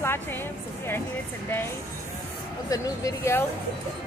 Fly we are here today with a new video.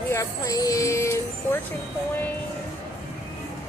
We are playing Fortune Coin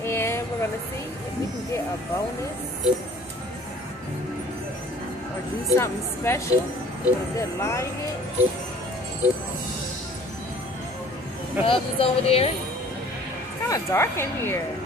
and we're gonna see if we can get a bonus or do something special. Good line it. Love is over there. It's kind of dark in here.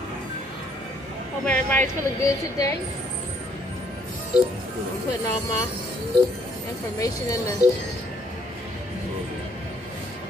Hope everybody's feeling good today. I'm putting on my information in the,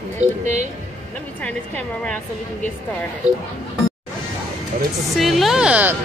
in the thing. Let me turn this camera around so we can get started. See, look.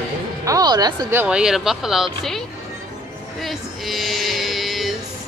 Oh, that's a good one. Yeah, the buffalo. See? This is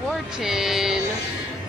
fortune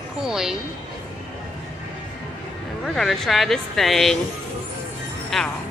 coin. And we're going to try this thing out.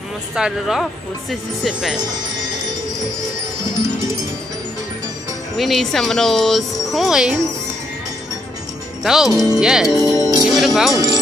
I'm going to start it off with Sissy Sippin'. We need some of those coins. Those, yes. Give me the bonus.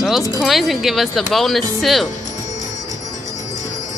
Those coins can give us the bonus too.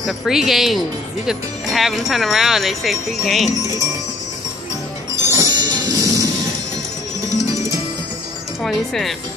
The free games. You could have them turn around and they say free games. 20 cents.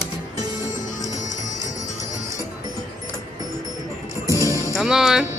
Come on.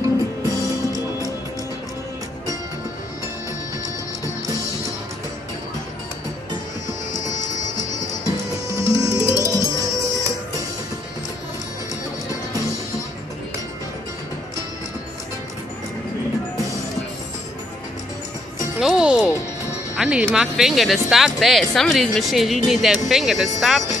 Need my finger to stop that. Some of these machines, you need that finger to stop it.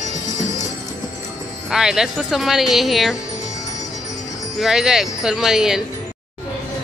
All right, let's put some money in here. Be right back. Put the money in.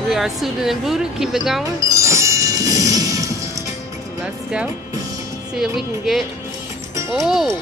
We are suited and booted. Keep it going. Let's go. See if we can get. Oh,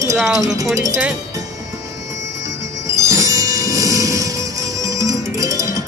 two dollars and forty cents.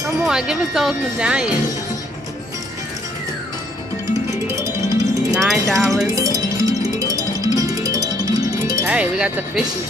Come on, give us those medallions. Nine dollars. Hey, we got the fishies.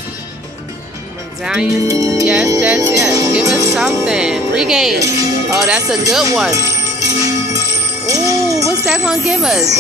Medallion. Yes, yes, yes. Give us something. Free game. Oh, that's a good one. Ooh, what's that gonna give us?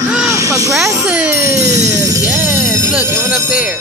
progressive. Yes. Look, it went up there.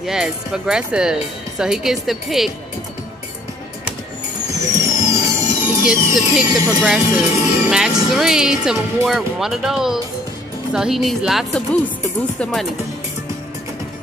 Yes, progressive. So he gets to pick. Gets to pick the progressive. Match three to award one of those. So he needs lots of boosts to boost the money.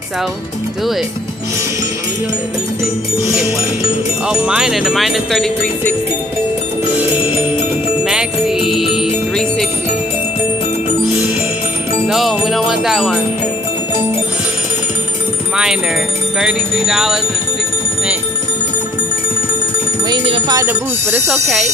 So do it. Do it. Let me see. Get one. Oh, minor. The minus 3360. Maxi 360. No, we don't want that one. Minor $33.60. Even find the boost, but it's okay.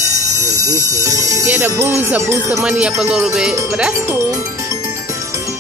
Get a boost to boost the money up a little bit. But that's cool.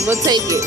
We'll take it.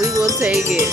We will take it.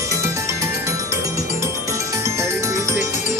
3360.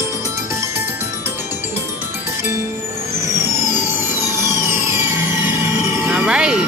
All right.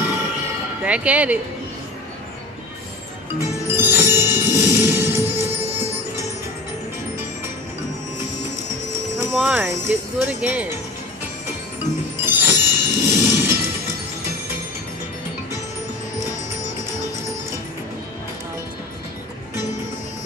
Back at it. Come on, get do it again.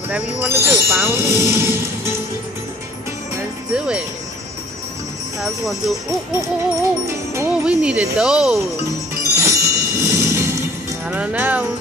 Whatever you want to do, fine. Let's do it. I was gonna do. Ooh, ooh, ooh, ooh, ooh. Ooh, we needed those. I don't know.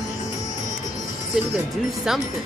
See if we can do something.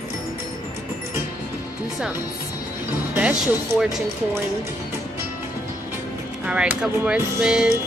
Do something special fortune coin. All right, couple more spins,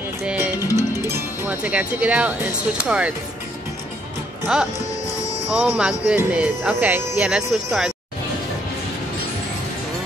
and then we want to take our ticket out and switch cards. Up. Oh, oh my goodness. Okay, yeah, let's switch cards. All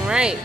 right,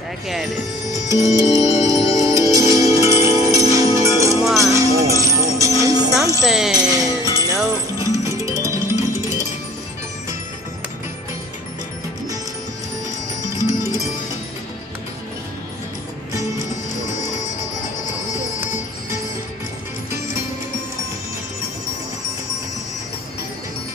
back at it.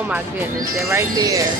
Oh my goodness, they're right there.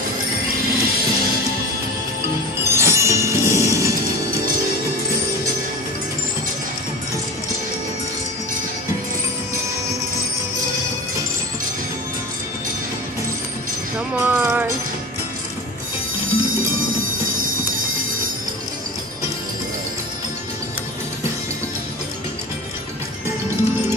Come on.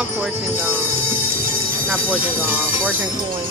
On fortune gone. Not fortune gone. Fortune coin.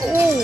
Oh,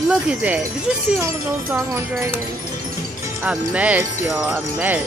look at that. Did you see all of those doggone dragons? A mess, y'all. A mess.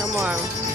Come on.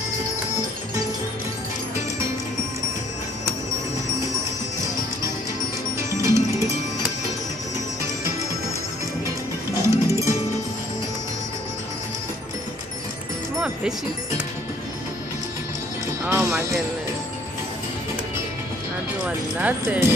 Oh my goodness. Not doing nothing.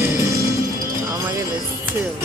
Oh my goodness, two.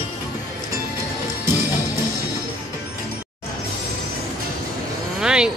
Alright.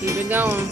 Keep it going.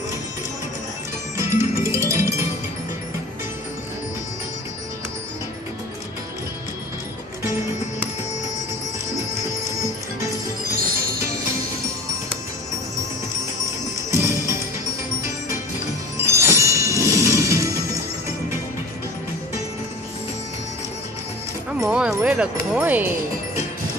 Come on, where the coin?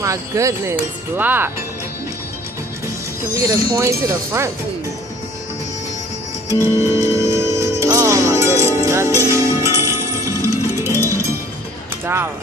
My goodness, block. Can we get a coin to the front, please? Oh my goodness, nothing. Dollar.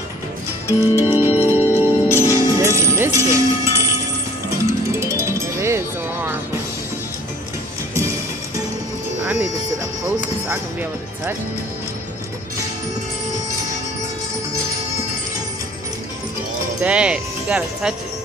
Just missed it. I need to sit up closer so I can be able to touch it. Dad, you gotta touch it.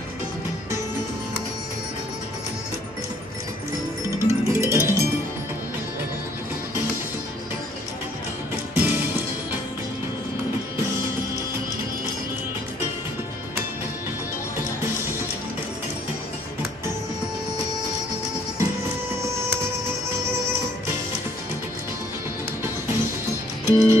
Pennies.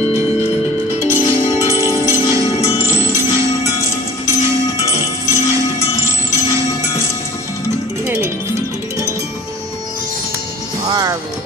Horrible.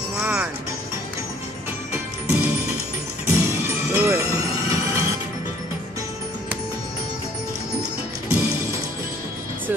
Come on. Do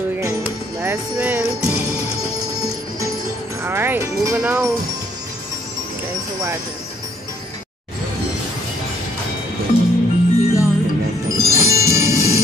it. Last spin. All right, moving on. Thanks for watching.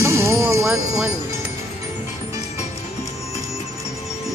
Come on, 120.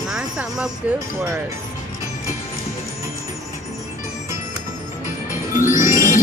Line something up good for us.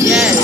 Yes,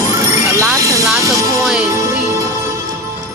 lots and lots of coins,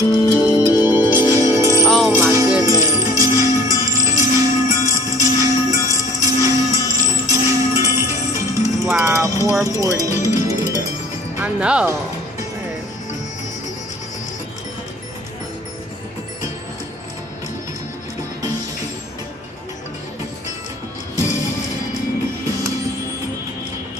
please. Wow, 440. I know.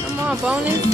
Come on, bonus.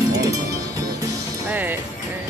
Hey, hey.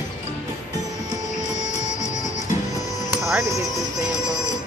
It's hard to get this damn bonus.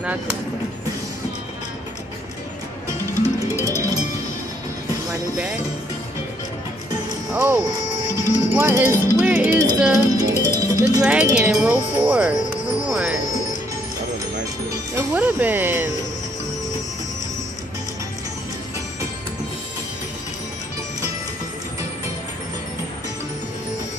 Nothing. money back. Oh, what is, where is the, the dragon in row four? Come on. That It would have been.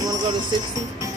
You want to go to 60?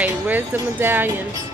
60. Alright, where's the medallions?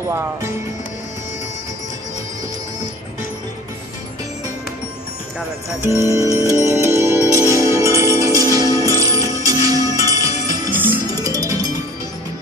The while. Gotta touch it.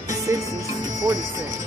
Six is 40 cents.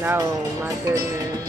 No, my goodness.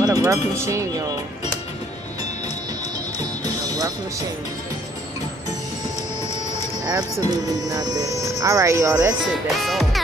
What a rough machine, y'all. A rough machine. Absolutely nothing. Alright, y'all. That's it. That's all.